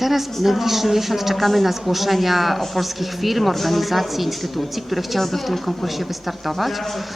Teraz w najbliższy miesiąc czekamy na zgłoszenia opolskich firm, organizacji, instytucji, które chciałyby w tym konkursie wystartować.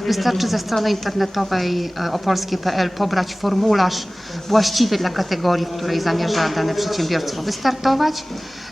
Wystarczy ze strony internetowej e, opolskie.pl pobrać formularz właściwy dla kategorii, w której zamierza dane przedsiębiorstwo wystartować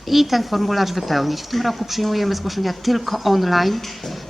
i ten formularz wypełnić. W tym roku przyjmujemy zgłoszenia tylko online,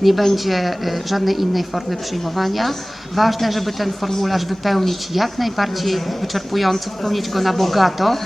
nie będzie e, żadnej innej formy przyjmowania. Ważne, żeby ten formularz wypełnić jak najbardziej wyczerpująco, wypełnić go na bogato,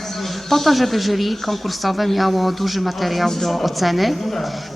po to, żeby jury konkursowe miało duży materiał do oceny.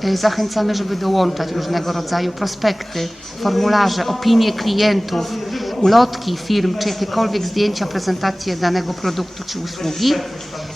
Y, Zachęcamy, żeby dołączać różnego rodzaju prospekty, formularze, opinie klientów, ulotki firm, czy jakiekolwiek zdjęcia, prezentacje danego produktu czy usługi.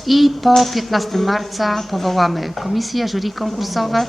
I po 15 marca powołamy komisje, jury konkursowe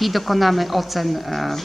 i dokonamy ocen e,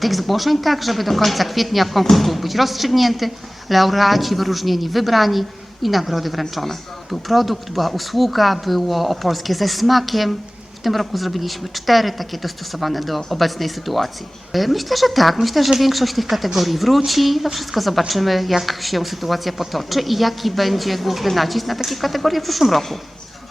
tych zgłoszeń, tak żeby do końca kwietnia konkurs mógł być rozstrzygnięty, laureaci wyróżnieni, wybrani i nagrody wręczone. Był produkt, była usługa, było opolskie ze smakiem. W tym roku zrobiliśmy cztery takie dostosowane do obecnej sytuacji. Myślę, że tak. Myślę, że większość tych kategorii wróci. No wszystko zobaczymy, jak się sytuacja potoczy i jaki będzie główny nacisk na takie kategorie w przyszłym roku.